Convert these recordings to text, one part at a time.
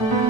こ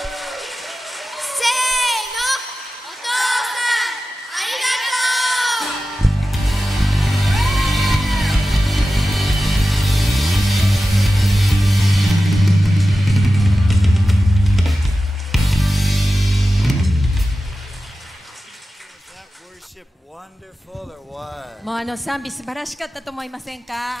もうあの賛美素晴らしかったと思いませんか？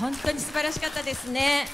本当に素晴らしかったですね。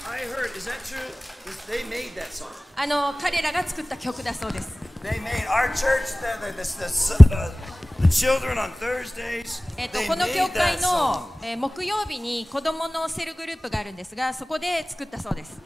あの彼らが作った曲だそうです。えっとこの教会の、え、木曜日に子どのセルグループがあるんですがそこで作ったそうです。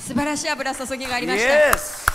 素晴らしい油注ぎがありました。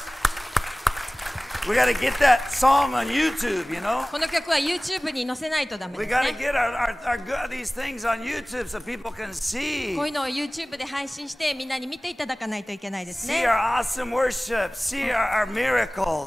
We got to get that song on YouTube, you know? この曲は YouTube に載せないとダメ We です got to ね get our, our, our these things on YouTube so people can こ see. ういうのを YouTube で配信してみんなに見ていただかないといけないです See ね our awesome worship. See our, our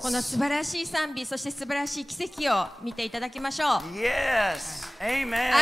この miracles. 素晴らしい賛美そして素晴らしい奇跡を見ていただきましょう Yes. Amen.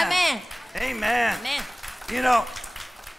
Amen. ンね You know,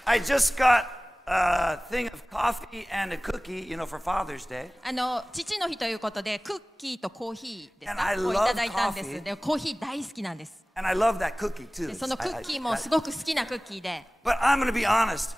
I just got a thing of coffee and a cookie, you know, for Father's Day. あの父の日ということでクッキーとコーヒーです And か I をい love ただいたんで coffee. すでコーヒー大好きなんです And I love that cookie too. でそのク I- I- ッキーもすごく好きなクッキーで But I'm going to be honest.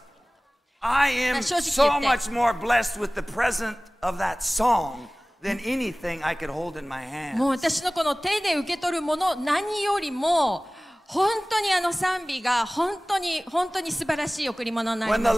I am まあ正直 so 言って much more blessed with the present of that song than anything I could hold in my hand. もう私のこの手で受け取るもの何よりも本当にあの賛美が本当に本当に素晴らしい贈り物なんです。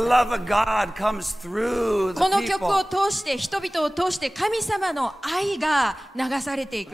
この曲を通して人々を通して神様の愛が流されていく。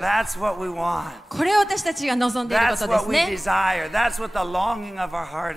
これ私たちが望んでいることですね。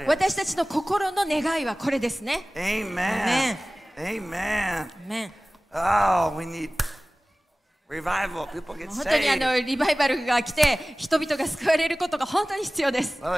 私たちの心の願いはこれですね。Amen. Amen. 本当にあ.のリバイバルが来て人々が救われることが本当に必要です.今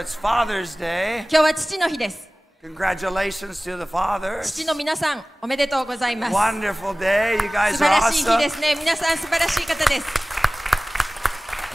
日は父の日です Congratulations to the fathers. 父の皆さんおめでとうございます Wonderful day. You 素 guys 晴 are らしい日 awesome. ですね皆さん素晴らしい方です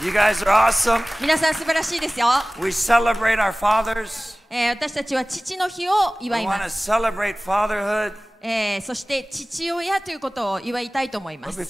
You guys are awesome. 皆さん素晴らしいですよ、We celebrate our fathers. えー私たちは父の日を We 祝い want ま to す、celebrate fatherhood. え、そして父親ということを祝いたいと思います。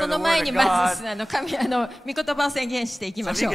その前にまずあの神あの御言葉を宣言していきましょう。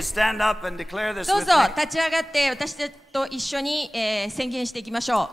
どうぞ立ち上がって私と一緒に、え、宣言していきましょう。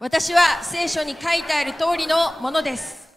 私は聖書に書いてある通りのものです。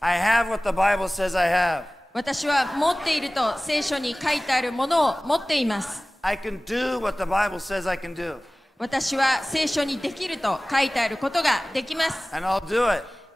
私は持っていると聖書に書いてあるものを持っています。私は聖書にできると書いてあることができます。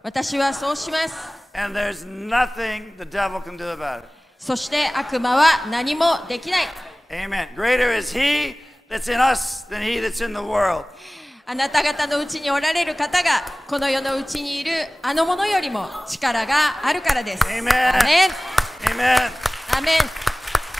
私はそうします。そして悪魔は何もできない。あなた方のうちにおられる方がこの世のうちにいるあのものよりも力があるからです。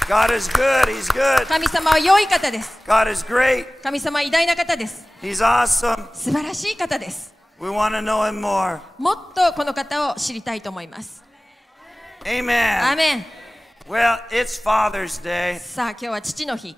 God is good. He's good. 神様は良い方です God is great. 神様は偉大な方です He's awesome. 素晴らしい方です We want to know him more. もっとこの方を知りたいと思います Amen. アメン Well, it's Father's Day. さあ今日は父の日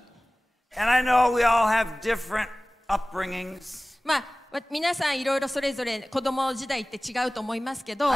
And I know we all have different upbringings. まあわ皆さんいろいろそれぞれ子供時代って違うと思いますけど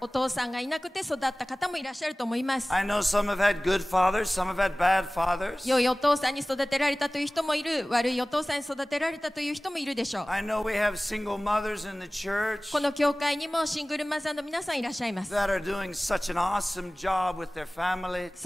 お父さんがいなくて育った方もいらっしゃると思います。良いお父さんに育てられたという人もいる悪いお父さんに育てられたという人もいるでしょう。この教会にもシングルマザーの皆さんいらっしゃいます。そ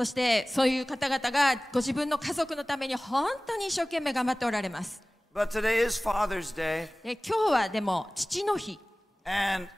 してそういう方々がご自分の家族のために本当に一生懸命頑張っておられます。But today is Father's Day, で今日はでも父の日、and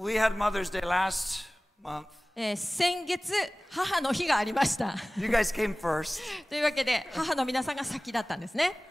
we had Mother's Day last month. えー先月母の日がありました You guys came first. というわけで母の皆さんが先だったんですね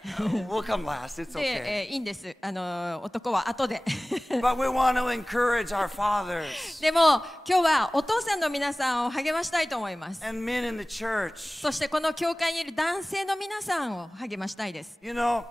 We'll come last. It's で、okay. えーいいんですあのー男は後で But we want to encourage our fathers でも今日はお父さんの皆さんを励ましたいと思います and men in the church. そしてこの教会にいる男性の皆さんを励ましたいです You know,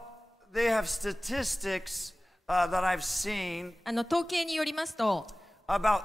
they have statistics uh, that I've seen あの統計によりますと about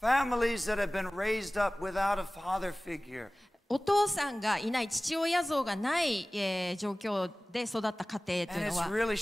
families that have been raised up without a father figure. お父さんがいない父親像がない、えー状況で育った家庭というのは really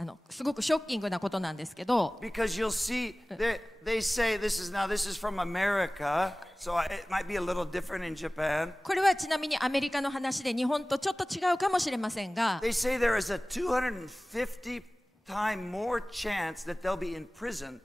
あのすごくショッキングなことなんですけど because you'll see they, they say this is now this is from America, so it might be a little different in Japan. これはちなみにアメリカの話で日本とちょっと違うかもしれませんが They say there is a 250 time more chance that they'll be in prison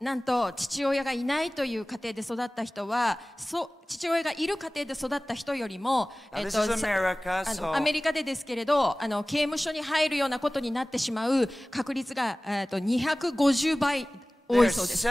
なんと父親がいないという家庭で育った人はそ父親がいる家庭で育った人よりも、えっと America, あのアメリカでですけれどあの刑務所に入るようなことになってしまう確率が、えっと250倍多いそうです、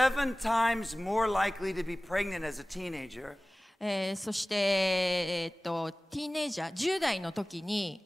えーそして、えっとティーネイジャー10代の時に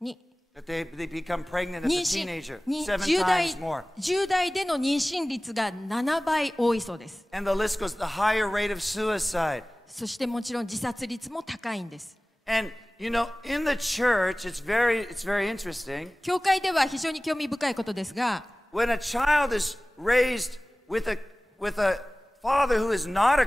に they, they become pregnant as 妊 a 娠 teenager. に Seven 10代 times more. 10代での妊娠率が7倍多いそうです And the list goes the higher rate of suicide. そしてもちろん自殺率も高いんです And you know, in the church, it's very it's very interesting. 教会では非常に興味深いことですが When a child is raised with a with a father who is not a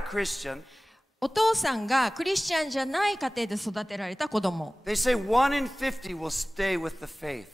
Christian, お父さんがクリスチャンじゃない家庭で育てられた子供 they say one in 50 will stay with the faith.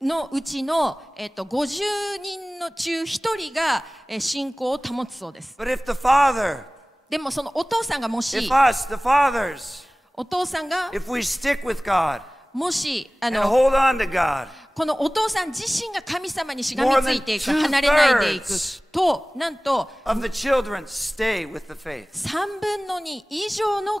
のうちの、えっと、50人の中1人が、えー信仰を保つそうです But if the father, でもそのお父さんがもし if us, the fathers, お父さんが if we stick with God もしあ and の hold on to God, このお父さん自身が神様にしがみついていく離れないでいくとなんと of the children stay with the faith. 3分の2以上の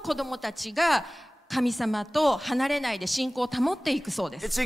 子供たちが神様と離れないで信仰を保っていくそうです.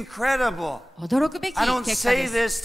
驚くべき結果です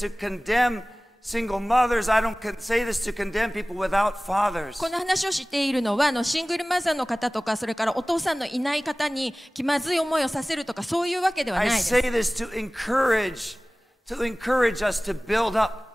single mothers. I don't say this to condemn people without fathers. この話をしているのはあのシングルマザーの方とかそれからお父さんのいない方に気まずい思いをさせるとかそういうわけではない I です say this to encourage, to encourage us to build up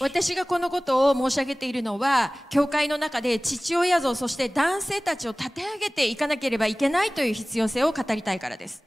私がこのことを申し上げているのは、教会の中で父親像、そして男性たちを立て上げていかなければいけないという必要性を語りたいからです。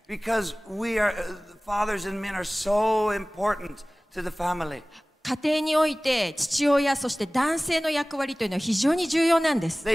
家庭において父親、そして男性の役割というのは非常に重要なんです。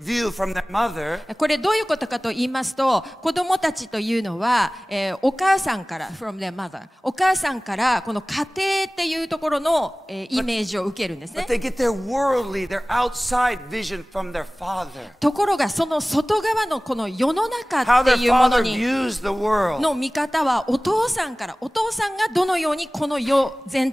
View from their mother. これどういうことかと言いますと子供たちというのは、えーお母さんから from their mother お母さんからこの家庭っていうところの、えーイメージを受けるんですね But they get their worldly, their outside vision from their father. ところがその外側のこの世の中 How っていうもの father に views the world. の見方はお父さんからお父さんがどのようにこの世全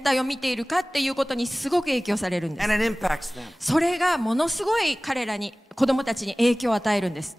体を見ているかっていうことにすごく影響されるんです And it impacts them. それがものすごい彼らに子供たちに影響を与えるんです。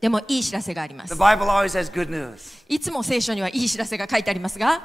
でもいい知らせがあります。いつも聖書にはいい知らせが書いてありますが、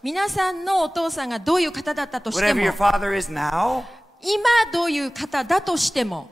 皆さんのお父さんがどういう方だったとしても、今どういう方だとしても、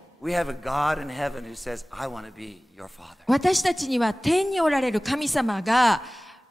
私たちには天におられる神様が、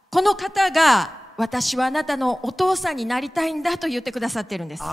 この方が、私はあなたのお父さんになりたいんだと言ってくださってるんです。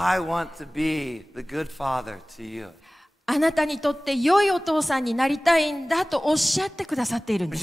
あなたにとって良いお父さんになりたいんだとおっしゃってくださっているんです。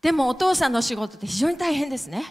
でもお父さんの仕事って非常に大変ですね。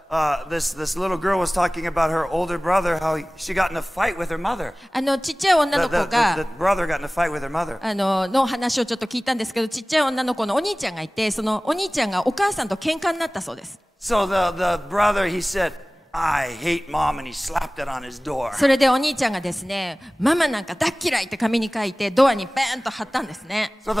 uh, this, this little girl was talking about her older brother, how he, she got in a fight with her mother. あのちっちゃい女 The, の the, 子 the, が the brother got in a fight with her mother. あのの話をちょっと聞いたんですけどちっちゃい女の子のお兄ちゃんがいてそのお兄ちゃんがお母さんと喧嘩になったそうです So the, the brother, he said, I hate mom, and he slapped it on his door. それでお兄ちゃんがですねママなんか大っ嫌いって紙に書いてドアにバーンと貼ったんですね So the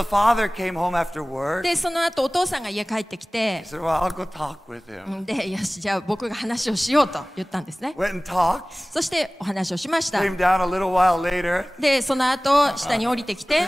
father came home after work. でその後お父さんが家帰ってきて said, Well, I'll go talk with him. うんでよしじゃあ僕が話をしようと言ったんですね Went and talked. そしてお話をしました Came down a little while later. でその後下に降りてきて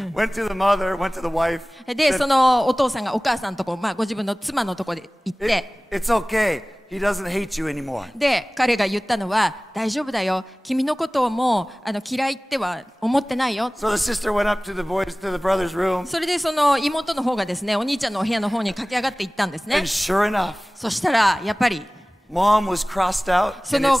Went to the mother, went to the wife. でそのお父さんがお母さんのとこ、まあ、ご自分の妻のとこで行っ "It- て It's okay. He doesn't hate you anymore. で彼が言ったのは大丈夫だよ君のことをもうあの嫌いっては思ってないよ So the sister went up to the boys, to the brother's room. それでその妹の方がですねお兄ちゃんのお部屋の方に駆け上がっていったんですね And sure enough, そしたらやっぱり mom was crossed out and it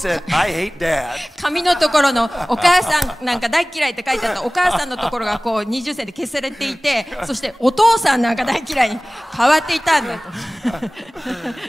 said, I hate dad. 紙のところのお母さんなんか大嫌いって書いてあったお母さんのところがこう20線で消されていてそしてお父さんなんか大嫌いに変わっていたんだと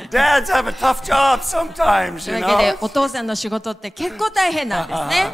Dads have a tough job sometimes, というわけで.お父さんの仕事って結構大変なんですね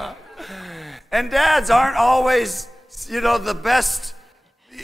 And dads aren't always, you know, the best,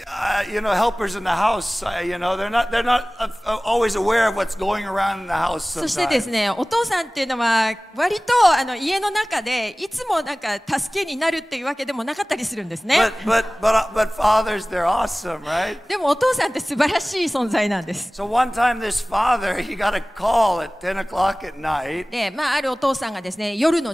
uh, you know, helpers in the house. Uh, you know, they're not they're not uh, uh, always aware of what's going around in the house. そしてです.ね、お父さんっていうのは割とあの家の中でいつもなんか助けになるっていうわけでもなかったりするんですね。But but but uh, but fathers, they're awesome, right? でもお父さんって素晴らしい存在なんです。So one time, this father he got a call at 10 o'clock at night, で、まああるお父さんがですね、夜の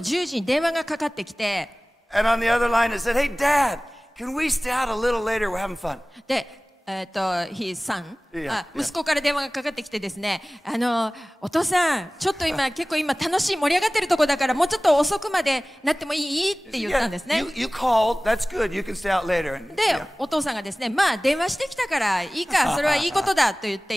10時に電話がかかってきて、and on the other line it said, "Hey, Dad, can we stay out a little later? We're having fun." で、えっ、と、his son、いやあ息子から電話がかかってきてですね、あの、お父さん、ちょっと今、結構今楽しい、盛り上がってるとこだから、もうちょっと遅くまでなってもいいって言ったんですね。you, you called. That's good. You can stay out later. And, で yeah.、お父さんがですね、まあ電話してきたからいいか、それはいいことだと言って、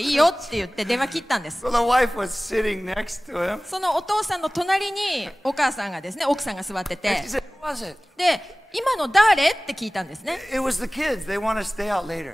いいよって言って電話切ったんです。So the wife was sitting next to him, そのお父さんの隣にお母さんがですね、奥さんが座ってて and she、said, "Who was it?" で、今の誰？って聞いたんですね。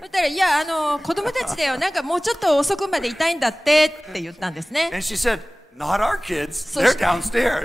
そしたら、いや、あの、子供たちだよ。なんかもうちょっと遅くまでいたいんだってって言ったんですね。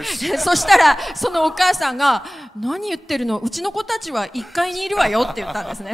そしたら、そのお母さんが、何言ってるの？うちの子たちは1階にいるわよって言ったんですね。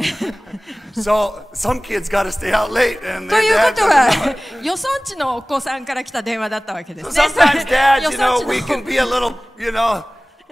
so, some ということは、予算地のお子さんから来た電話だったわけですね。So sometimes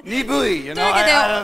鈍い。というわ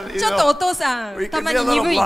けで、ちょっとお父さん、たまに鈍いで。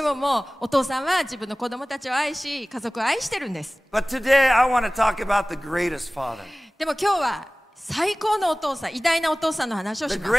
ももうお父さんは自分の子供たちを愛し家族を愛してるんです。でも今日は最高のお父さん、偉大なお父さんの話をします。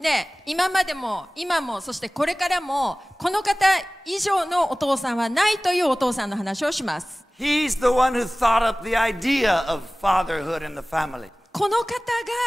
で今までも今もそしてこれからもこの方以上のお父さんはないというお父さんの話をします。He's the one who thought up the idea of fatherhood in the family. この方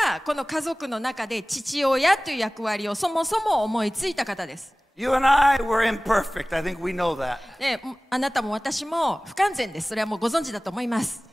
がこの家族の中で父親という役割をそもそも思いついた方です。あなたも私も不完全です。それはもご存知だと思います。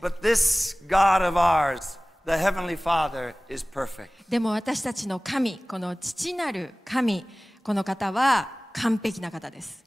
でも私たちの神、この父なる神、この方は完璧な方です。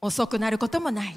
遅くなることもない。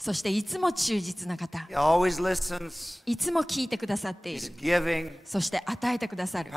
そしていつも忠実な方。いつも聞いてくださっている。そして与えてくださる。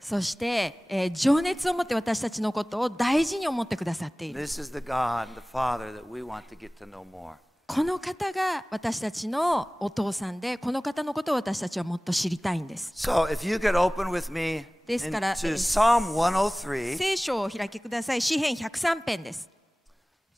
そして、えー、情熱を持って私たちのことを大事に思ってくださっている。この方が私たちのお父さんで、この方のことを私たちはもっと知りたいんです。ですから、聖書を開きください。詩篇103編です。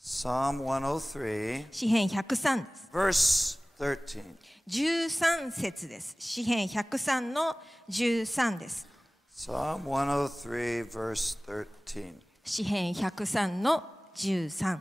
Psalm 103, 詩編103です。verse 13. 13節です。詩編103の13です。Psalm 103, verse 13. 詩編103の13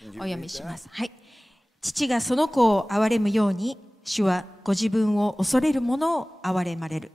you お読みします。はい。父がその子を憐れむように、主はご自分を恐れる者を憐れまれる。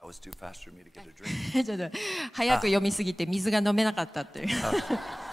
早く読みすぎて水が飲めなかったという。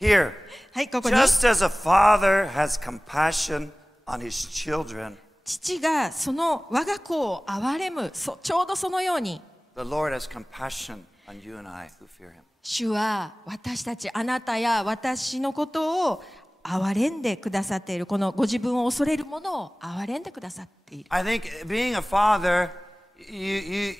Here, はい、ここに。just as a father has compassion on his children, 父がその我が子を憐れむ、そちょうどそのように、the Lord has compassion on you and I who fear him. 主は私たち、あなたや私のことを憐れんでくださっている、このご自分を恐れるものを憐れんでくださっている。I think being a father, you, you,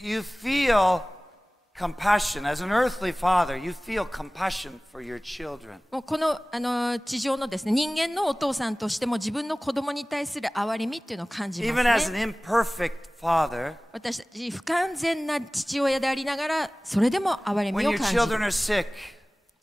you feel compassion. As an earthly father, you feel compassion for your children. もうこのあの地上のですね人間のお父さんとしても自分の子供に対する憐れみっていうのを感じま Even as す an ね。imperfect father, 私たち不完全な父親でありながらそれでも憐れみ when を your 感じ children る。are sick,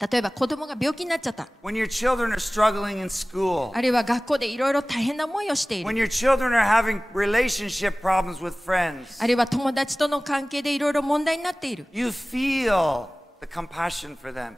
例えば子供が病気になっちゃった。school, あるいは学校でいろいろ大変な思いをしている。friends, あるいは友達との関係でいろいろ問題になっている。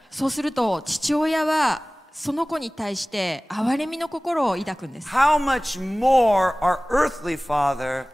そうすると父親はその子に対して憐れみの心を抱くんです。How much more our earthly father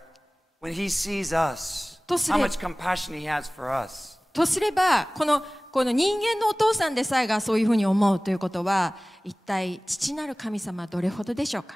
when he sees us? How much compassion he has for us? とすればこのこの人間のお父さんでさえがそういうふうに思うということは一体父なる神様はどれほどでしょうか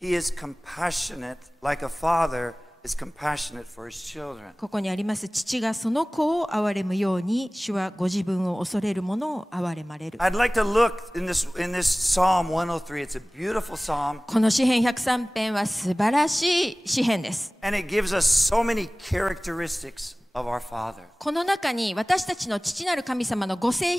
He is compassionate like a father is compassionate for his children. ここにあります父がその子を憐れむように主はご自分を恐れる者を憐れまれる I'd like to look in this in this Psalm 103. It's a beautiful psalm, この詩編103編は素晴らしい詩編です and it gives us so many characteristics. この中に私たちの父なる神様のご性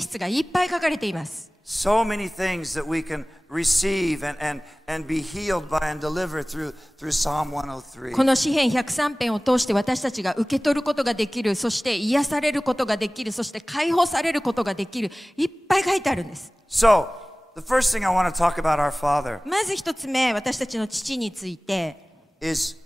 質がいっぱい書かれています So many things that we can receive and, and, and be healed by and deliver through, through Psalm 103. この詩編103編を通して私たちが受け取ることができるそして癒されることができるそして解放されることができるいっぱい書いてあるんです So, the first thing I want to talk about our Father まず一つ目私たちの父について is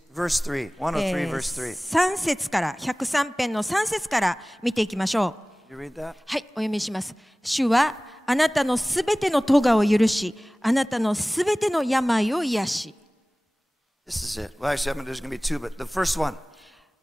3節から103編の3節から見ていきましょう。はい、お読みします。主はあなたのすべての咎を許し、あなたのすべての病を癒し。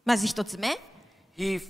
まず一つ目。He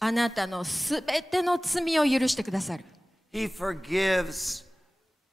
あなたのすべての罪を許してくださる。He forgives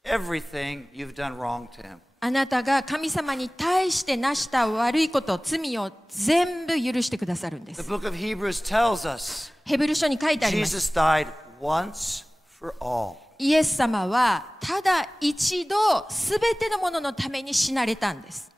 everything you've done wrong to him. あなたが神様に対してなした悪いこと、罪を全部許してくださるんで The す。book of Hebrews tells us ヘブル書に書いてあります。Jesus died once for all. イエス様はただ一度すべてのもののために死なれたんです。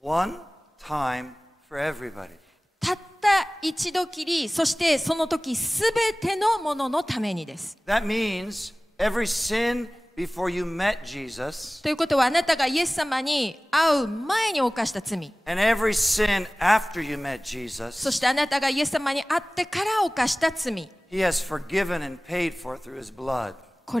One time for everybody. たった一度きり、そしてその時すべてのもののためにです。That means every sin before you met Jesus ということはあなたがイエス様に会う前に犯した罪 and every sin after you met そ Jesus, してあなたがイエス様に会ってから犯した罪 He has forgiven and paid for through His blood. こ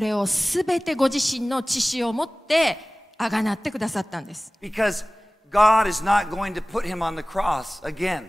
れをすべてご自身の知識を持ってあがなってくださったんです Because God is not going to put Him on the cross again.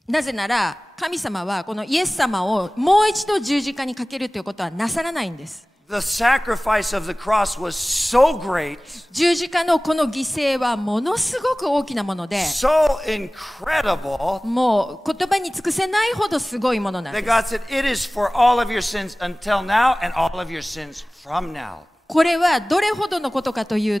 なぜなら神様はこのイエス様をもう一度十字架にかけるということはなさらないんです The sacrifice of the cross was so great, 十字架のこの犠牲はものすごく大きなもので so incredible, もう言葉に尽くせないほどすごいものなんで that す God said, It is for all of your sins until now and all of your sins from now. これはどれほどのことかという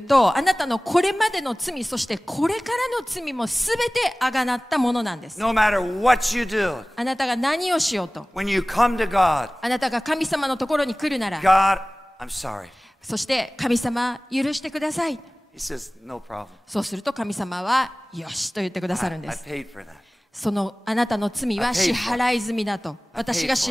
とあなたのこれまでの罪そしてこれからの罪もすべてあがなったものなんです No matter what you do, あなたが何をしようと when you come to God, あなたが神様のところに来るなら God, I'm sorry. そして神様許してください He says, No problem. そうすると神様はよしと言ってくださ I, るんで I す paid for that. そのあなたの罪 I は支.払い済みだと I 私が支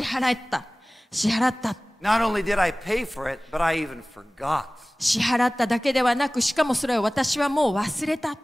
払った支払った Not only did I pay for it, but I even forgot. 支払っただけではなくしかもそれを私はもう忘れた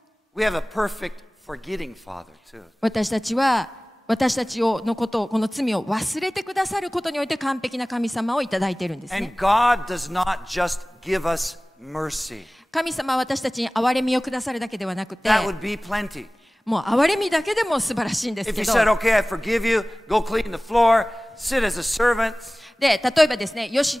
We have a perfect forgetting Father, too. 私たちは私たちをのことをこの罪を忘れてくださることにおいて完璧な神様をいただいているんですね And God does not just give us mercy, 神様は私たちに憐れみをくださるだけではなくて that would be plenty. もう憐れみだけでも素晴らしいんです If けど said, Okay, I forgive you, go clean the floor, sit as a servant, で例えばですねよし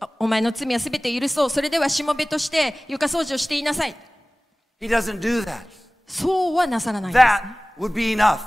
あお前の罪はすべて許そうそれではしもべとして床掃除をしていなさい He doesn't do that. そうはなさらないんです That would be enough.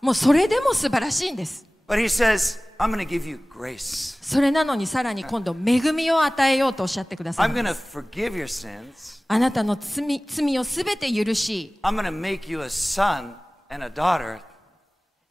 もうそれでも素晴らしいんです But He says, I'm going to give you grace. それなのにさらに今度恵みを与えようとおっしゃってくださ I'm る going to forgive your sins. あなたの罪罪をすべて許し I'm going to make you a son and a daughter.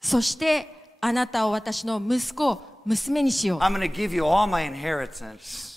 そしてあなたを私の息子娘にしよう。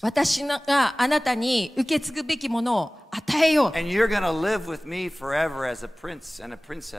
私があなたに受け継ぐべきものを与えよう。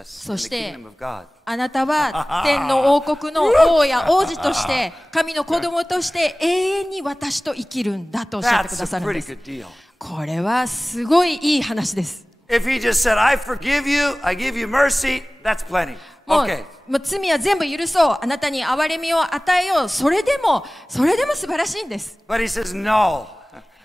そして、あなたは天の王国の王や王子として、神の子供として永遠に私と生きるんだとおっしゃってくださるんです。これはすごいいい話です。もう,罪は全部許そう。あなたに憐れみを与えよう。それでも、それでも素晴らしいんです。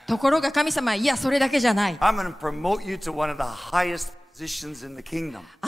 ところが神様、いや、それだけじゃない。あ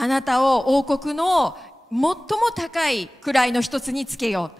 なたを王国の最も高い位の一つにつけよ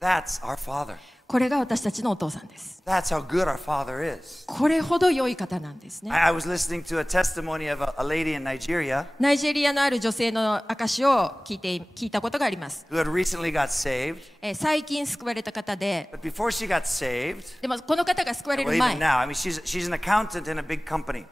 う。That's our father. これが私たちのお父さんです That's how good our Father is. これほど良い方なんですね I, was listening to a testimony of a, lady in Nigeria ナイジェリアのある女性の証を聞いて聞いたことがあります、who had recently got saved. えー最近救われた方で But before she got saved, でもこの方が救われ well, る even 前 now, I mean, she's, she's an accountant in a big company.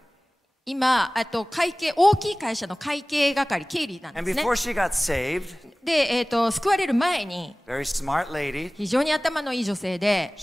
今、あと会計、大きい会社の会計係、経理なんですね。saved, で、えっ、と、救われる前に、lady, 非常に頭のいい女性で.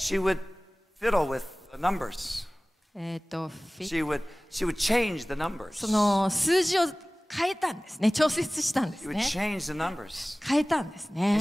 えっ、と、フィ She would she would. その数字を変えたんですね。調節したんですね。変えたんですね。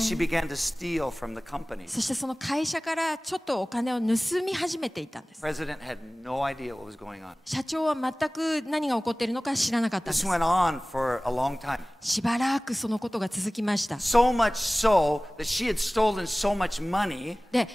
そしてその会社からちょっとお金を盗み始めていたんです。社長は全く何が起こっているのか知らなかったんです。しばらくそのことが続きました。で、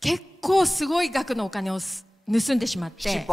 結構すごい額のお金を盗んでしまって、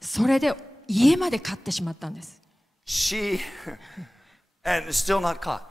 それで家まで買ってしまったんです。She and still not caught.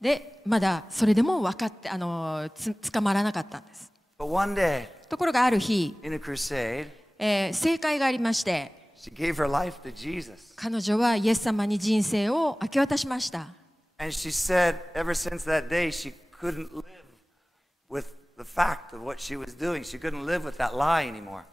で、まだそれでも分かって、あの、つ捕まらなかったんです。But one day ところがある日、in a crusade, えー正解がありまして、she gave her life to Jesus. 彼女はイエス様に人生を明け渡しました。And she said ever since that day she couldn't live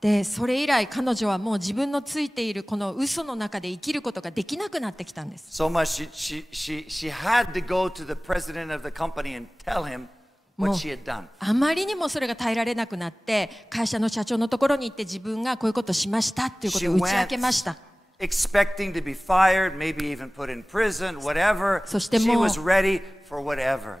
でそれ以来彼女はもう自分のついているこの嘘の中で生きることができなくなってきたんです So much she, she, she, she had to go to the president of the company and tell him what Mo- she had done. あまりにもそれが耐えられなくなって会社の社長のところに行って自分がこういうことをしましたっていうことを打ち明けました expecting to be fired, maybe even put in prison, whatever. そしてもう- She was ready for whatever.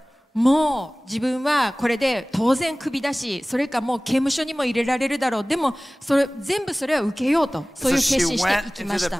もう自分はこれで当然クビだしそれかもう刑務所にも入れられるだろうでもそれ全部それは受けようとそういう決心していきました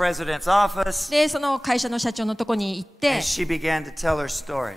でその会社の社長のところに行って.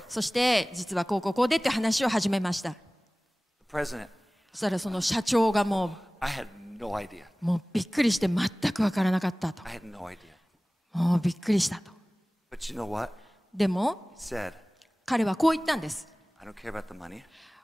そして実はこうこうこうでって話を始めましたそしたらその社長がもう.もうびっくりして全くわからなかったと。もうびっくりしたと。でも彼はこう言ったんです。I don't care about the money.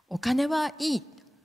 お金はいい。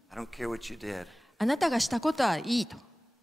I don't care what you did. あなたがしたことはいいと。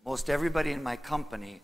Most everybody in my company,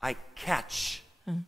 I catch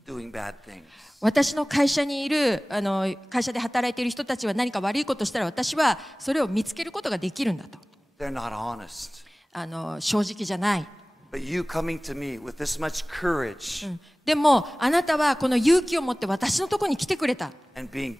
doing bad things. 私の会社にいるあの会社で働いている人たちは何か悪いことしたら私はそれを見つけることができるんだと。They're not honest. あの正直じゃない。But you coming to me with this much courage でもあなたはこの勇気を持って私のところに来てくれた。and being,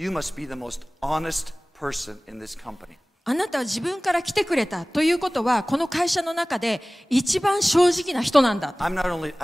You must be the most honest person in this company. あなたは自分から来てくれたということはこの会社の中で一番正直な人なんだ only,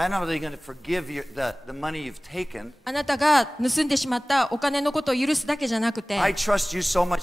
taken, あなたが盗んでしまったお金のことを許すだけじゃなくて、so、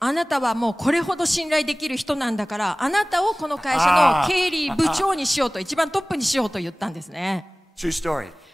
あなたはもうこれほど信頼できる人なんだからあなたをこの会社の経理部長にしようと一番トップにしようと言ったんですね。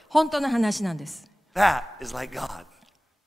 本当の話なんです。That is like God.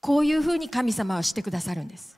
こういうふうに神様はしてくださるんです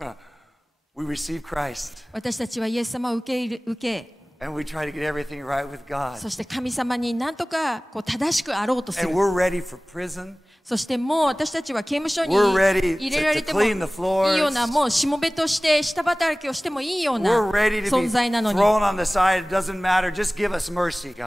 We receive Christ 私たちはイエス様を受け入れ受け and we try to get everything right with God. そして神様に何とかこう正しくあろうとす And る we're ready for prison. そしてもう私たちは刑務所に入れられてもいいような、もうしもべとして下働きをしてもいいような存在なのに。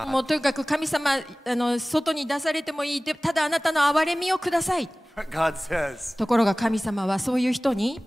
もうとにかく神様、あの外に出されてもいい、ただあなたの憐れみをください。ところが神様はそういう人に、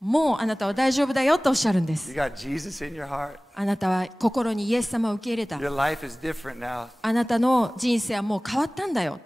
もうあなたは大丈夫だよとおっしゃるんです。あなたは心にイエス様を受け入れた。あなたの人生はもう変わったんだよ。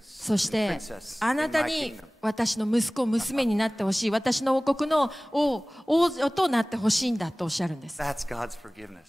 そしてあなたに私の息子、娘になってほしい。私の王国の王,王女となってほしいんだとおっしゃるんです。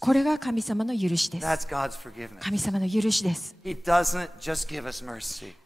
これが神様の許しです。神様の許しです。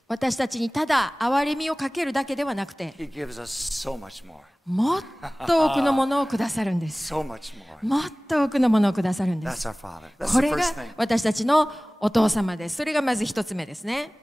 私たちにただ憐れみをかけるだけではなくて、もっと多くのものをくださるんです。もっと多くのものをくださるんです。これが私たちのお父様です。それがまず一つ目ですね。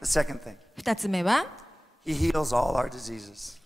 二つ目は、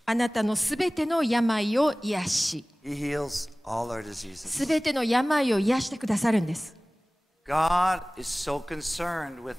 あなたのすべての病を癒し、すべての病を癒してくださるんです。God is so concerned with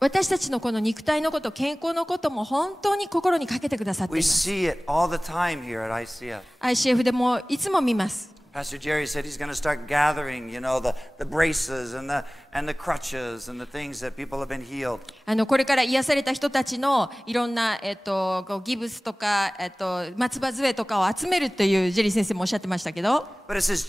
私たちのこの肉体のこと健康のことも本当に心にかけてくださっています ICF. でもいつも見ます Pastor Jerry said he's going to start gathering, you know, the, the braces and the, and the crutches and the things that people have been healed. あのこれから癒された人たちのいろんな、えっと、こうギブスとか、えっと、松葉杖とかを集めるっていうジェリー先生もおっしゃってましたけど But it says,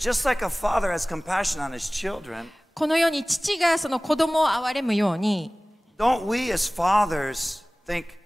just like a father has compassion on his children, このように父がその子供を憐れむように don't we as fathers think,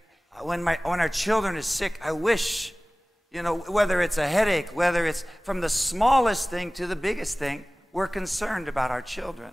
when, my, when our children is sick, I wish, you know, whether it's a headache, whether it's from the smallest thing to the biggest thing,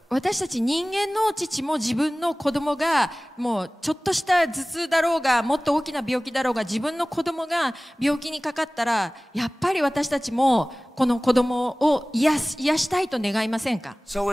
私たち人間の父も自分の子供がもうちょっとした頭痛だろうがもっと大きな病気だろうが自分の子供が病気にかかったらやっぱり私たちもこの子供を癒す癒したいと願いませんか？So.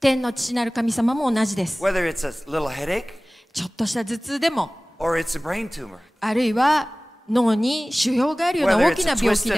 天の父なる神様も同じです。Whether it's a little headache ちょっとした頭痛でも or it's a brain tumor, あるいは脳に腫瘍があるような大きな病気でも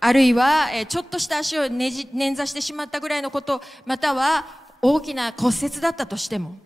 あるいは、え、ちょっとした足を捻挫してしまったぐらいのこと、または大きな骨折だったとしても。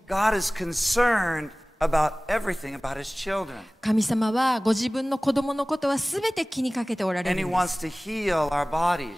神様はご自分の子供のことはすべて気にかけておられる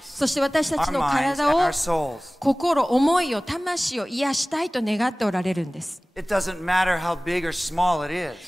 す。そして私たちの体を、心、思いを、魂を癒したいと願っておられるんです。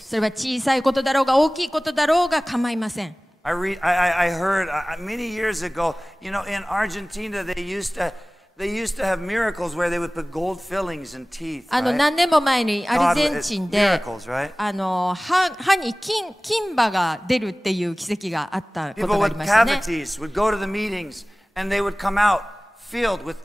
それは小さいことだろうが、大きいことだろうが構いません。I, re- I, I- I heard uh, many years ago, you know, in Argentina, they used to, they used to have miracles where they would put gold fillings in teeth. あの right? 何年も前にアルゼンチンで Miracles, right? あの歯歯に金金歯が出るっていう奇跡があったこと People があり with ましたね cavities would go to the meetings and they would come out filled with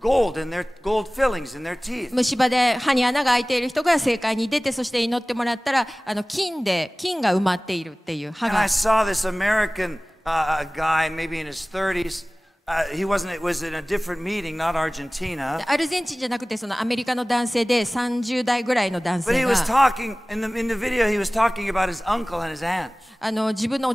gold in their gold fillings in their teeth. 虫歯で歯に穴が開いている人が正解に出てそして祈ってもらったらあの金で金が埋まっているっていう歯 And が I saw this American uh, uh, guy, maybe in his 30s. Uh, he wasn't, it was in a different meeting, not Argentina. アルゼンチンじゃなくてそのアメリカの男性で30代ぐらいの男 But he 性 was が talking, in the, in the video, he was talking about his uncle and his aunt. あの自分のお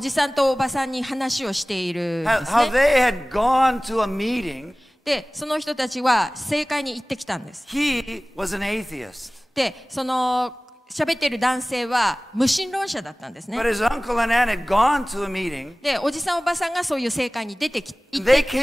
じさんとおばさんに話をしているん How, です how ね they had gone to a meeting. でその人たちは正解に行ってきたんです He was an atheist. でその喋っている男性は無神論者だったんですね But his uncle and aunt had gone to a meeting でおじさんおばさんがそういう正解に出てき行って帰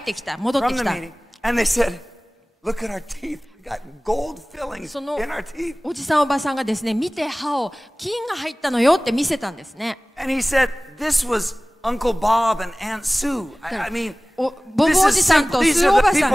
ってきた戻ってきた meeting and they said, Look at our teeth. We got gold fillings その.おじさんおばさんがですね見て歯を金が入ったのよって見せたんですね And he said, This was Uncle Bob and Aunt Sue. I, I mean, ボブおじさんとスローバさん。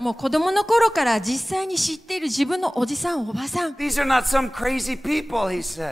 もう子供の頃から実際に知っている自分のおじさん、おばさん。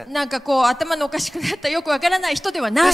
なんかこう頭のおかしくなったよくわからない人ではない。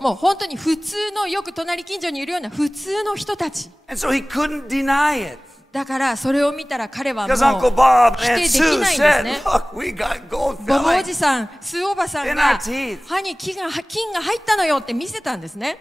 もう本当に普通のよく隣近所にいるような普通の人たち。だからそれを見たら彼はもう否定できないんですね。ボおじさん、スーおばさんが歯に金が,金が入ったのよって見せたんですね。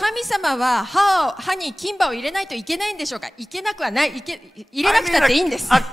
神様は歯,を歯に金歯を入れないといけないんでしょうか？いけなくはない,いけ。入れなくたっていいんです。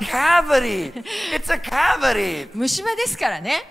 虫歯ですからね。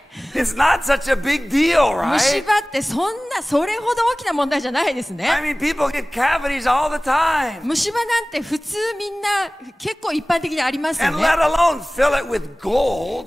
虫歯ってそんな、それほど大きな問題じゃないですね。虫歯なんて普通みんな結構一般的にありますよね。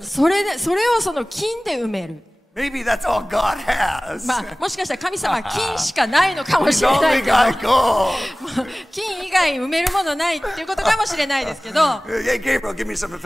それ,それをその金で埋める。Maybe that's all God has. まあもしかしたら神様は金しかないのかもしれないけど. 金以外埋めるものないっていうことかもしれないですけど Gabriel, give me some.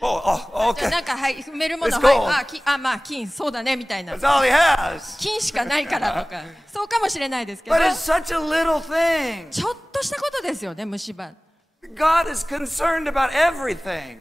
Oh, oh. なんかはい埋めるものはい.あきあまあ金そうだねみたいな That's all he has. 金しかないからとかそうかもしれないですけど But it's such a little thing. ちょっとしたことですよね虫歯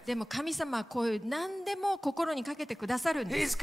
でも神様はこういう何でも心にかけてくださるんです。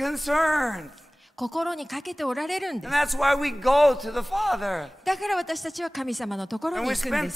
心にかけておられるんです。だから私たちは神様のところに行くんです。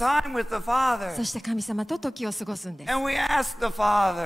そして神様と時を過ごすんです。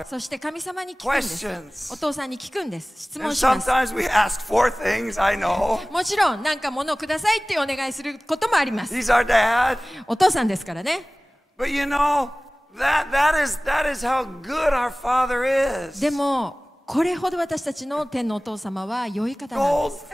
そして神様に聞くんです。お父さんに聞くんです。質問します。Things, もちろん何かものをくださいってお願いすることもあります。お父さんですからね。But you know, that, that, is, that is how good our Father is. これほど私たちの天のお父様は良い方です。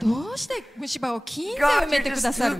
どうして虫歯を金で埋めてくださる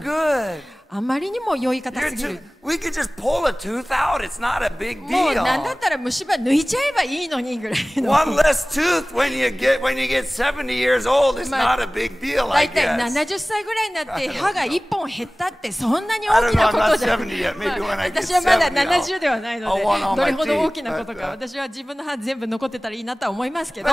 あまりにも良い方すぎる。We could just pull a tooth out. It's not a big もうなんだっ deal. たら虫歯抜いちゃえばいいのにぐらいの One less tooth when you get when you get 70 years old is not a big deal, 体 guess. 70歳ぐらいになって歯が1本減ったってそんなに I 大 don't き know, なことじゃ70 yet. Maybe when I get 私はまだ 70, I'll- 70ではないのでどれほど大きなことか uh, 私は自分の歯全部残ってたらいいなとは思いますけどで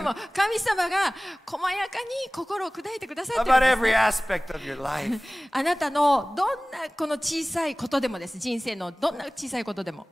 も神様が細やかに心を砕いてくださってる about んです every aspect of your life. あなたのどんなこの小さいことでもです。人生のどんな小さいことでも、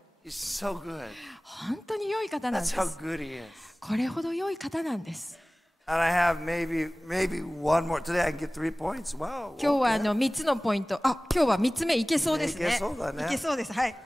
本当に良い方なんです。これほど良い方なんです。今日はあの3つのポイント。あ今日は3つ目いけそうですね,いけ,そうだね.いけそうです。はい。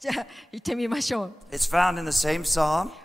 じゃあ行ってみましょう。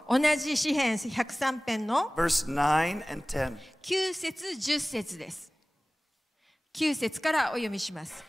同じ詩編103編の九 9, 10. 9節10節です。9節からお読みします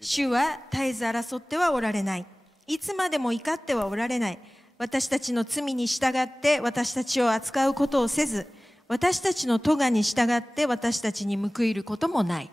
主は絶えず争ってはおられないいつまでも怒ってはおられない私たちの罪に従って私たちを扱うことをせず私たちの咎に従って私たちに報いることもない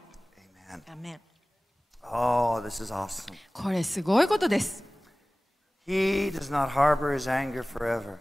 Amen. Oh, this is awesome. これすごいことです He does not harbor his anger forever.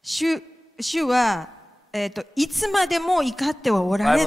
主主は、えー、といつまでも怒ってはおられない。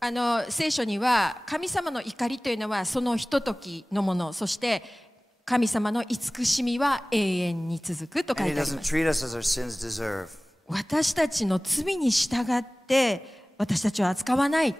あの聖書には神様の怒りというのはそのひとときのもの、そして神様の慈しみは永遠に続くと書いてあります。私たちの罪に従って私たちを扱わない。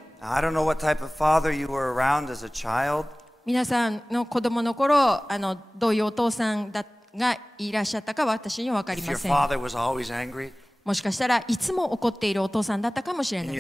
皆さんの子供の頃あの、どういうお父さんだったがいらっしゃったか私には分かりません。もしかしたらいつも怒っているお父さんだったかもしれない。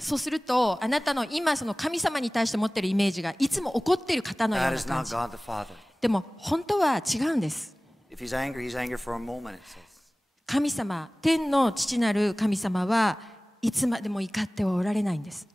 そうすると、あなたの今その神様に対して持っているイメージがいつも怒っている方のような感でも本当は違うんです。神様、天の父なる神様はいつまでも怒ってはおられないんです。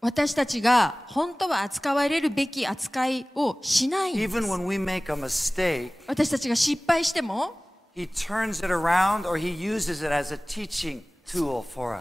私たちが本当は扱われるべき扱いをしない。私たちが失敗しても、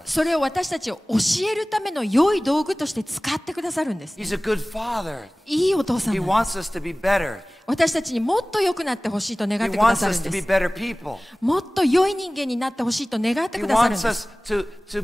それを私たちを教えるための良い道具として使ってくださるんです、いいお父さん。私たちにもっと良くなってほしいと願ってくださいん。もっと良い人間になってほしいと願ってくださるんです。To, to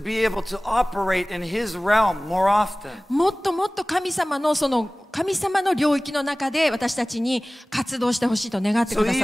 もっともっと神様のその神様の領域の中で私たちに活動してほしいと願ってください。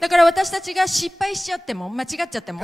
だから私たちが失敗しちゃっても、間違っちゃっても、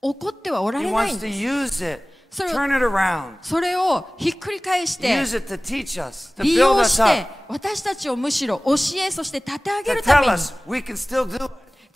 怒ってはおられないんです。それをひっくり返して、利用して、私たちをむしろ教え、そして立て上げるために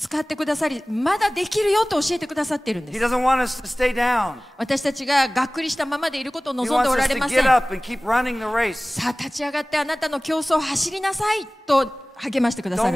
使ってくださり、まだできるよと教えてくださっているんです。私たちががっくりしたままでいることを望んでおられません。さあ、立ち上がってあなたの競争を走りなさいと励ましてください。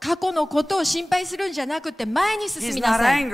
過去のことを心配するんじゃなくて、前に進みなさい。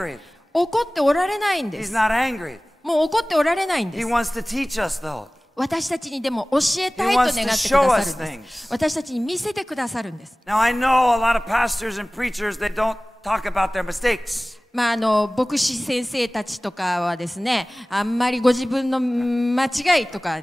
怒っておられないんで He's す not angry. もう怒っておられないんで He す wants to teach us, though. 私たちにでも教えたいと願ってくださるん He です.私たちに見せてくださるんです Now, I know a lot of pastors and preachers, they don't talk about their mistakes. まあ、あの牧師先生たちとかはですねあんまりご自分のうん間違いとか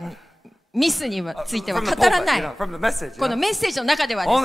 ミスについては語らない。このメッセージの中ではですね。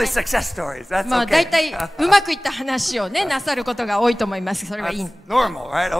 まあ大体うまくいった話をね、なさることが多いと思います。それはいい。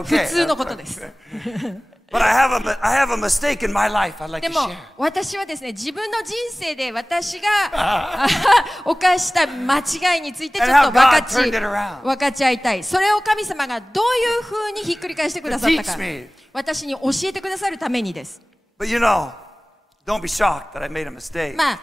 普通のことです。でも私はですね、自分の人生で私が 犯した間違いについてちょっと分かち、分かち合いたい。それを神様がどういうふうにひっくり返してくださるか。私に教えてくださるためにです。Don't be shocked that I made a mistake. まあ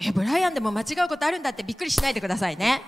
えブライアンでも間違うことあるんだってびっくりしないでくださいね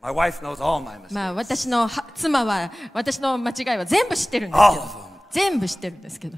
My wife knows all my mistakes. まあ私のは妻は私の間違いは全部知ってるんです All け of ど them. 全部知ってるんですけど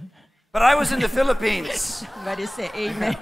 But I was in the Philippines. What is it? Amen.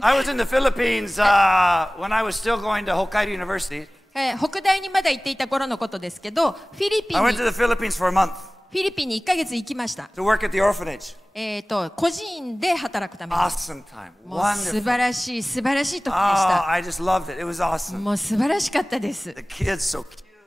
I was in the Philippines uh, when I was still going to Hokkaido University. えー北大にまだ行っていた頃のことですけどフィリピ I ン went に to the Philippines for a month. フィリピンに1ヶ月行きました。to work at the orphanage. えっ、と、個人で働くために。Awesome time. もう素.晴らしい、素晴らしい時でし Oh, た。I just loved it. It was awesome. もう素晴らしかったです。The kids so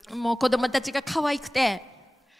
cute. もう子供たちが可愛くて、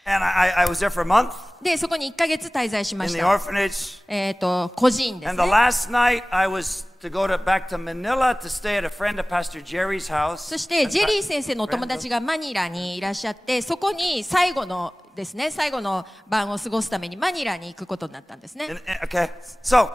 And I, I was there for a month で、そこに1ヶ月滞在しま in し the た。orphanage. えっ、と、個人です And the ね。last night I was to go to, back to Manila to stay at a friend of Pastor Jerry's house. そして、ジェリー先生のお友達がマニラにいらっしゃって、そこに最後のですね、最後の晩を過ごすためにマニラに行くことになったんですね And- and- okay. So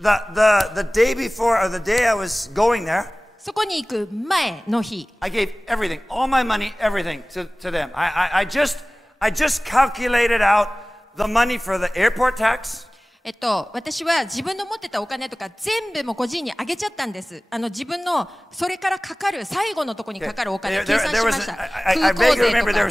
the, the, the day before, or the day I was going there, そこに行く前の日、 I gave everything, all my money, everything to, to them. I, I, I just I just calculated out the money for the airport tax. えっと、私は自分の持ってたお金とか全部も個人にあげちゃったんです。あの自分のそれからかかる最後のところにかかるお金を計算しました。I, I, I 空港税とかで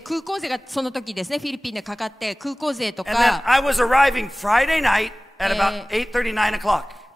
空港税がその時ですね、フィリピンでかかって空港税とか。I was 8:39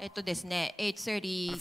えっとですね、8:30り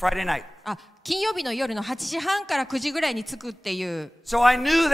あ金曜日の夜の8時半から9時ぐらいに着くっていう。So I knew.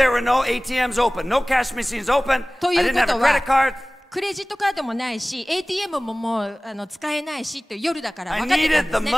クレジットカードもないし ATM ももうあの使えないしって夜だから分かってたんですね.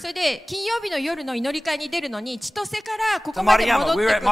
それで金曜日の夜の祈り会に出るのに千歳からここまで戻.ってくる.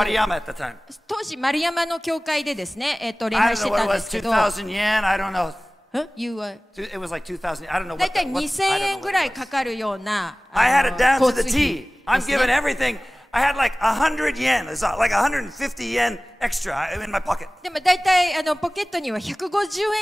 当時丸山の教会でですね、えっと礼拝してたんですけど2,000 yen. I don't know. ん You were- It was like 2,000. I don't know だ what. いたい the- what- 2000 I don't know 円ぐらい was. かかるような I あ had の it down to 交 the T. I'm giving everything. I had like 100 yen. It's like 150 yen extra in my pocket. でも大体あのポケットには150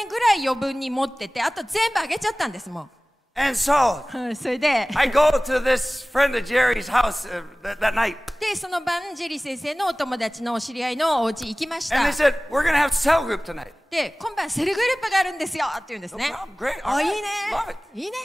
円ぐらい余分に持っててあと全部あげちゃったんですも And so んそれで I go to this friend of Jerry's house uh, that, that night. でその晩ジェリー先生のお友達のお知り合いのお家行きまし And た they said, We're to have cell group tonight. で今晩セルグループがあるんですよって言うんですね No problem. Great. あ All いい right. ね Love it. いいね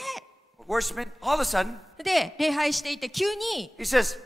Worshiping. All of a sudden, で礼拝していて急に he says,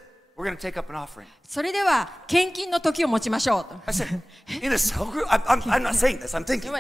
それでは献金の時を持ちましょうと。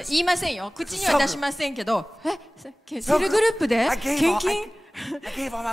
言いませんよ。口には出しませんけど。え？セルグループで？献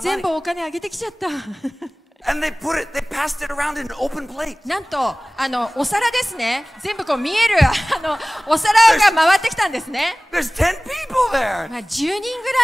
全部お金あげてきちゃった。なんとあの、お皿ですね。全部こう見えるあのお皿が回ってきたんですね。10, まあ、10人ぐ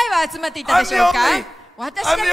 らいは集まっていたでしょうか？私だけが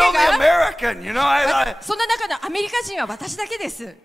you know? 中のアメリカ人は私だけです。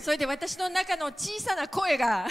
それで私の中の小さな声が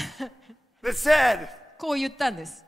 こう言ったんです。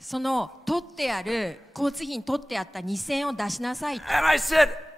その取ってある交通費に取ってあった2000円を出しなさいと。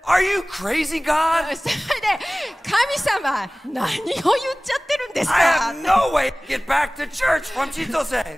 Are you crazy, God? そ神様、何を言っちゃってるんですか、no、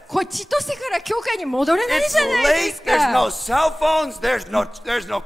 これ、千歳から教会に戻れないじゃないですか。No phones, there's no, there's no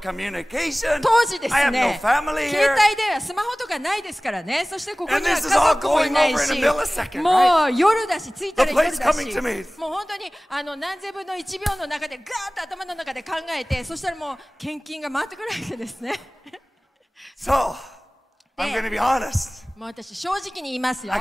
当時ですね、携帯ではスマホとかないですからね、そしてここには家族もい、もう夜だし、着いたら夜だし、もう本当にあの何千分の1秒の中で、ガーッと頭の中で考えて、そしたらもう献金が回ってくるわけですね。so, I'm going もう私正直に言いますよ。I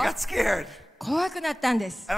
怖くなったんです。そ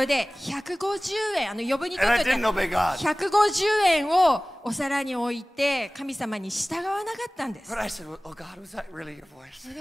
れで150円、あの余分に取って150円をお皿に置いて神様に従わなかったんです。Said,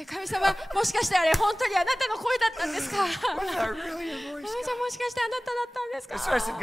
神様、もしかしてあれ本当にあなたの声だったんですか？神様、もしかなたったんですか？Said,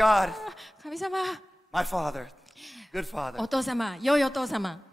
様、お父様、良いお父様。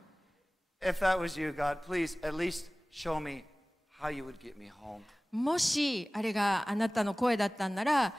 もしあれがあなたの声だったんなら、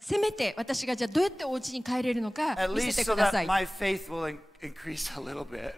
せめて私がじゃあどうやってお家に帰れるのか。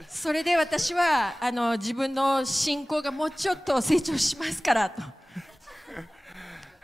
それで私はあの自分の信仰がもうちょっと成長しますからと。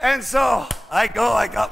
And so I go, I got.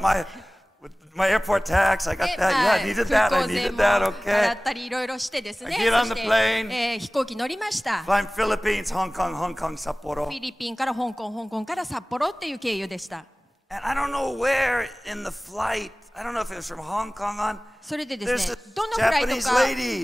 My airport tax, I got で that. Yeah, I まあ needed 空 that, I needed も that, 払 okay. ったりいろいろしてですね I get on the て plane. えー飛行機乗りましたフ Flying Philippines, Hong Kong, Hong Kong, Sapporo. ィリピンから香港香港から札幌っていう経由でした And I don't know where in the flight, I don't know if it was from Hong Kong on. それでですねどのフライトか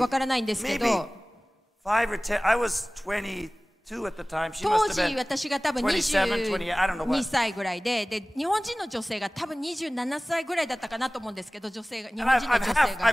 わからないんですけど five or ten. I was 23当時私が多分22歳ぐらいで,で日本人の女性が多分27歳ぐらいだったかなと思うんですけど女性が。日本人の女性が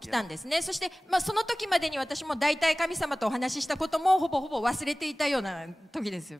来たんですね。そして、まあ、その時までに私も大体神様とお話ししたこともほぼほぼ忘れていたような時ですよ。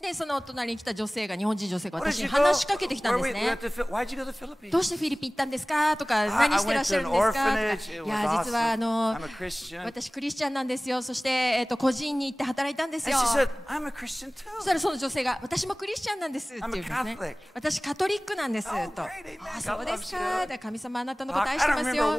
で、その隣に来た女性が、日本人女性が私に話しかけてきたんですね。どうしてフィリピン行ったんですかとか、何してらっしゃるんですか,いや、実はあの私、クリスチャンなんですよ。そして、えー、と個人に行って働いたんですよ。そしたらその女性が、私もクリスチャンなんですって言うんですね。私、カトリックなんですと。あ、そうですか。で神様、あなたのこと愛してますよ。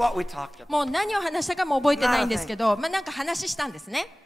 もう何を話したかも覚えてないんですけど、まあ、なんか話したんですね。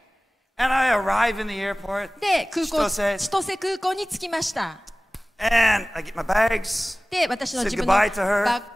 で、空港、千歳,空港に着きました。で、私の自分のバッ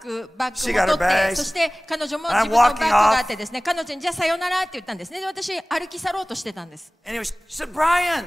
グ、バッグを取って、そして彼女も自分のバッグがあってですね、彼女にじゃあさよならって言ったんですね。で、私、歩き去ろうとしてたんです。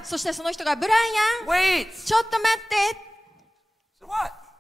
そしてその人が、ブライアン、ちょっと待って。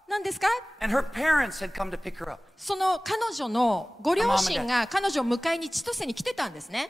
何ですか？その彼女のご両親が彼女を迎えに千歳に来てたんですね。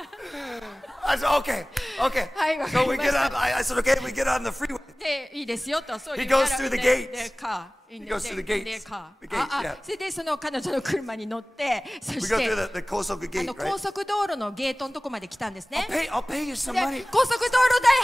I said, okay, okay. Hi, So we get Master. on, I, I said, okay, we get on the freeway. でいいですよとそう He 言う goes から through the de- gates. de car. In He goes through the de- gates. car. The gates, ああ yeah. それでその彼女の車に乗ってそ We し go て through the, the Kosoku あ gate, の right? 高速道路のゲートのとこまで来たんです I'll ね pay, I'll pay you some で money. 高速道路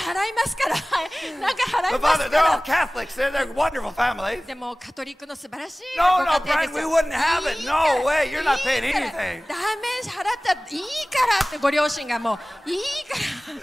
代払いますからなんか払 The います father, か they're all ら Catholics. They're, they're a wonderful family. でもカトリックの素晴らしい No, ご no, 家庭 Brian, です we wouldn't have it. いいから No way. You're not paying いいから anything. ダメ払ったらいいからってご両親がもういいか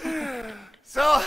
ら So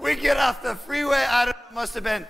we get off the freeway. I don't, must have been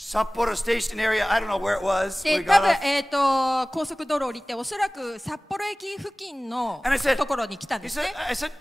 札幌ステーションエリア、I don't know where it was. で、多分、えっ、ー、と、高速道路降りて、おそらく札幌駅付近のところに来たんですね。それ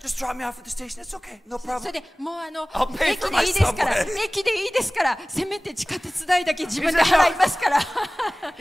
で、もうあの、駅でいいですから、駅でいいですから、せめて地下鉄代だけ自分で払いますから。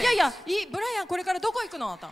いやいや、ブライアン、これからどこ行くのと。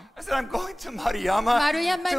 丸山、あ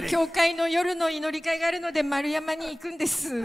の、教会の夜の祈り会があるので、丸山に行くんです。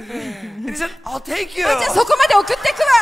じゃ、そこまで送ってくわ。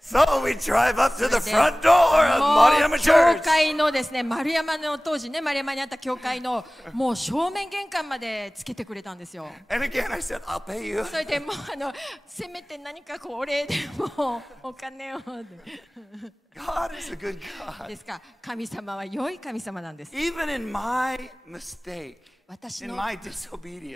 So we drive up to the で front door of も Maruyama う教 Church. 会のですね丸山の当時ね丸山にあった教会のもう正面玄関までつけてくれたんですよ And again, I said, I'll pay you. それでもうあのせめて何かこうお礼でもお金を God is a good God. ですか神様は良い神様なんです Even in my mistake, 私の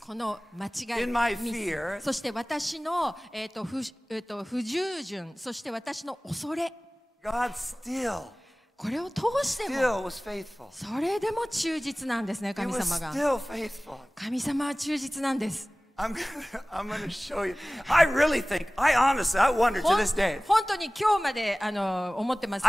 この間違い、そして私の、えーと不,えー、と不従順、そして私の恐れ。これを通してもそれでも忠実なんですね、神様が。神様は忠実なんです。本当に今日まであの思ってますけ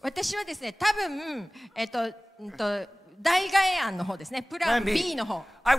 私はですね、多分、えっと、えっと大外案の方ですね。プラン B の方。I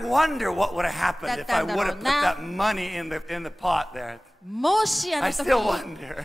もしあの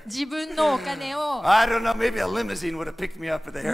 自分のお金を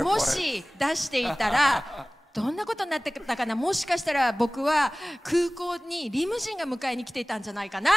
もし出していたら どんなことになってたかな。もしかしたら僕は空港にリムジンが迎えに来ていたんじゃないかな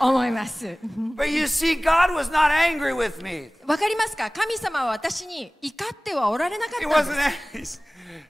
と 思います。わかりますか？神様は私に怒ってはおられなかったんです。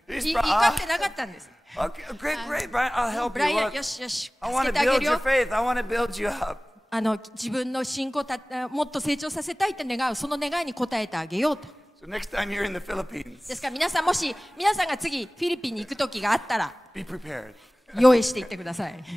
怒ってなかったんです okay, great, great, Brian. I'll help you. イアン Look, よしよし I 助 want け to build る your よ faith. I want to build you up. あの自分の信仰をたもっと成長させたいって願うその願いに応えてあげようと So next time you're in the Philippines, ですから皆さんもし皆さんが次フィリピンに行く時があったら be prepared. 用意していってください。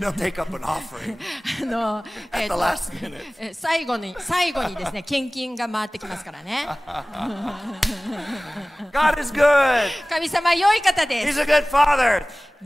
最後に、最後にですね、献金が回ってきますからね。神様良い方です。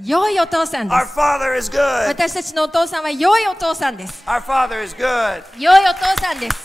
良いお父さんです。私たちのお父さんは良いお父さんです。良いお父さんです。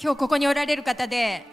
今日ここにおられる方で、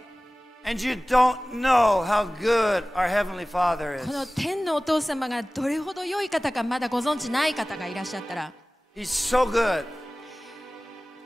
and you don't know how good our Heavenly Father この is. 天のお父様がどれほど良い方かまだご存知ない方がいらっしゃったら He's so good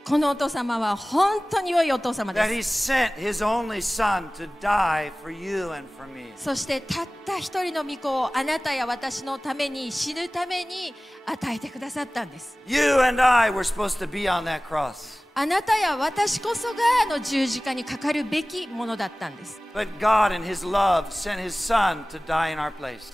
このお父様は本当に良いお父様で that す He sent His only Son to die for you and for me. そしてたった一人の御子をあなたや私のために死ぬために与えてくださったんです You and I were supposed to be on that cross. あなたや私こそがあの十字架にかかるべきものだったんです。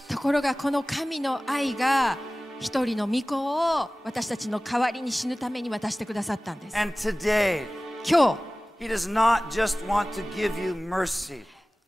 ところがこの神の愛が一人の御子を私たちの代わりに死ぬために渡してくださったんです。今日、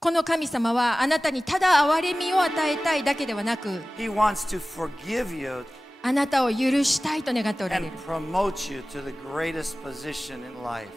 この神様はあなたにただ憐れみを与えたいだけではなく、あなたを許したいと願っておられる。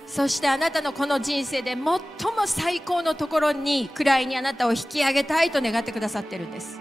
そしてあなたのこの人生で最も最高のところに、くらいにあなたを引き上げたいと願ってくださってるんです。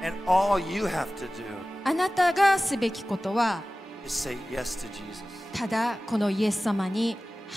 あなたがすべきことは、ただこのイエス様に、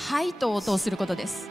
はいと応答することです。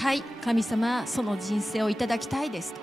はい、神様、その人生をいただきたいです。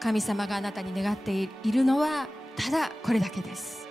神様があなたに願っているのはただこれだけです。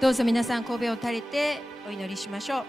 どうぞ皆さん、神戸を垂れてお祈りしましょう。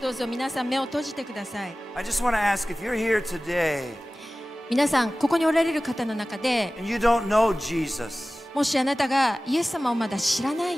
どうぞ皆さん、目を閉じてください。皆さん、ここにおられる方の中で、もしあなたがイエス様をまだ知らない。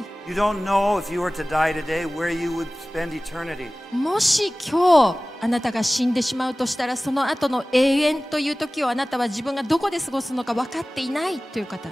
もし今日、あなたが死んでしまうとしたらその後の永遠という時をあなたは自分がどこで過ごすのか分かっていないという方。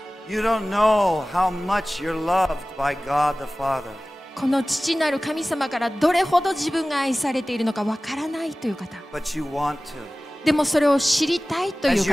この父なる神様からどれほど自分が愛されているのか分からないという方。But you want to. でもそれを知りたいという方。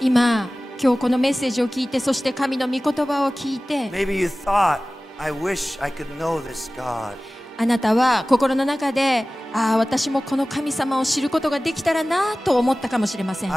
今、今日このメッセージを聞いて、そして神の御言葉を聞いて。Maybe you thought, I wish I could know this God. あなたは心の中でああ私もこの神様を知ることができたらなと思ったかもしれません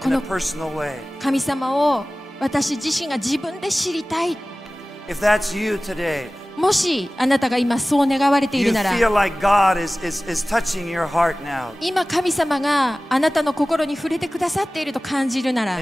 この-.神様を私自身が自分で知りたい If that's you today, もしあなたが今そう願われているなら今神様があなたの心に触れてくださっていると感じるなら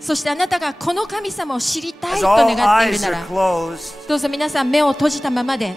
そしてあなたがこの神様を知りたいと願っているならどうぞ皆さん目を閉じたままで。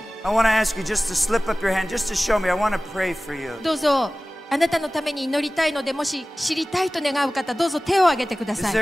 どうぞあなたのために祈りたいのでもし知りたいと願う方どうぞ手をあげてください。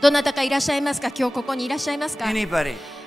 どなたかいらっしゃいますか？今日ここにいらっしゃいますか、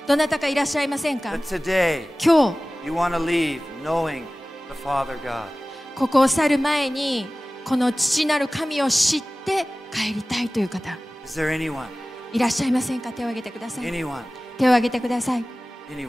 どなたかいらっしゃいませんか？Today 今日 you want to leave knowing the Father God? ここを去る前にこの父なる神を知って帰りたいという方 Is there anyone? いらっしゃいませんか？手を挙げてください Anyone? 手を挙げてください Anyone?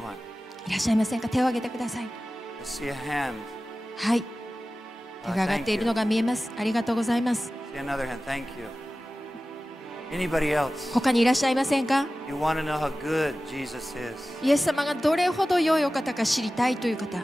いらっしゃいませんか？手を挙げてください I see a hand. はい手 Uh, が上がっているの.が見えますありがとうございます See another hand. Thank you. Anybody else? 他にいらっしゃいませんか.イエス様がどれほど良いお方か知りたいという方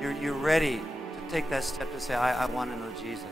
You're, you're ready to take that step to say, I, I want to know Jesus.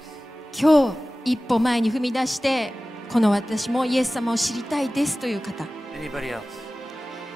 今日一歩前に踏み出してこの私もイエス様を知りたいですという方?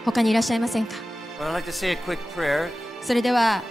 他にいらっしゃいませんかそれでは.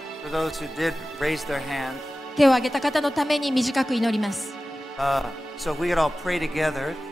手を挙げた方のために短く祈ります Uh,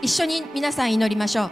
一緒に皆さん祈りましょう。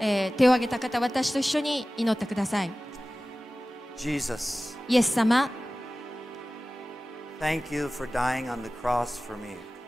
え手を挙げた方、私と一緒に祈ってください。Jesus, イエス様、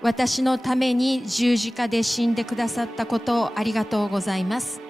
私のために十字架で死んでくださったことをありがとうございます。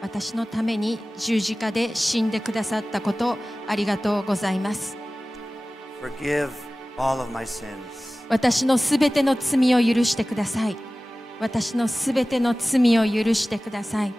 私のために十字架で死んでくださったことありがとうございます。Forgive all of my sins. 私のすべての罪を許してください私のすべての罪を許してください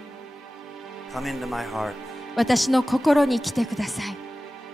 Come into my heart. 私の心に来てください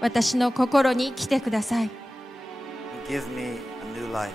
私の心に来てください and Give me a new life.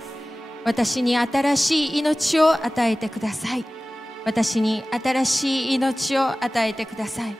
私に新しい命を与えてください私に新しい命を与えてください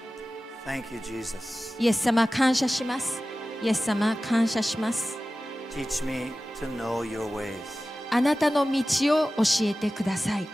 Thank you, Jesus. イエス様感謝しますイエス様感謝します Teach me to know your ways. あなたの道を教えてください。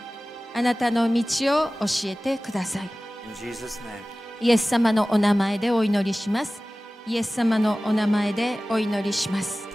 あなたの道を教えてください。In Jesus イエス様のお名前でお祈りします。イエス様のお名前でお祈りします。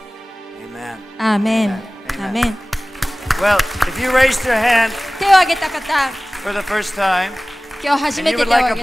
Amen. Amen. Amen. Well, hand, 手を挙げた方、for the first time, 今日初めて手を挙、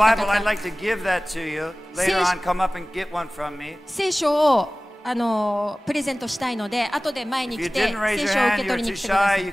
聖書をあのプレゼントしたいので後で前に来て聖書を受け取りに来てください.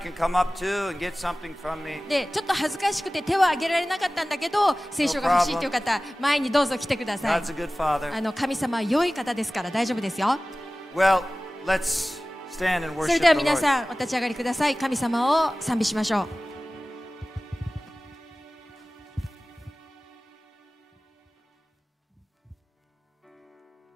でちょっと恥ずかしくて手を挙げられなかったんだけど聖書が欲しいという方前にどうぞ来てください.あの神様は良い方ですから大丈夫ですよ Well, それでは皆.さんお立ち上がりください神様を賛美しましょう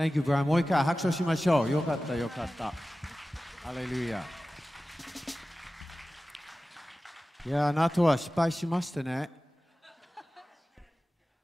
Thank you, Brian. もう一回拍手しましょう。よかった、よかった。ハレルヤ。いや、あなたは失敗しましたね。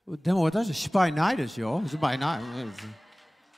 でも私は失敗ないですよ。失敗ない。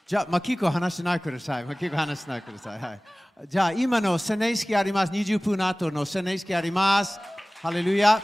じゃあ、まあ、結構話しないください。まあ、結構話しないください。はい、じゃあ、今のセネイスキあります。20分後のセネイスキあります。ハレルヤ。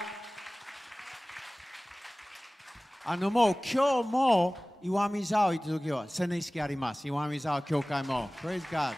あのもう今日も岩見沢行った時はセネイスキあります。岩見沢教会も。Praise God。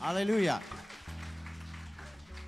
ハレルヤ。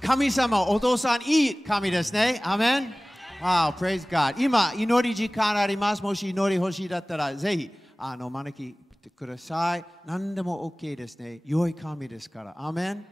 神様、お父さん、いい神ですね。アメン。Wow, praise God. 今、祈り時間あります。もし祈り欲しいだったら、ぜひ、あの、招きください。何でも OK ですね。良い神ですから。アメン。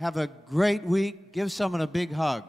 Have a great week. Give someone a big hug.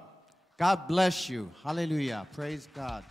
God bless you. Hallelujah. Praise God.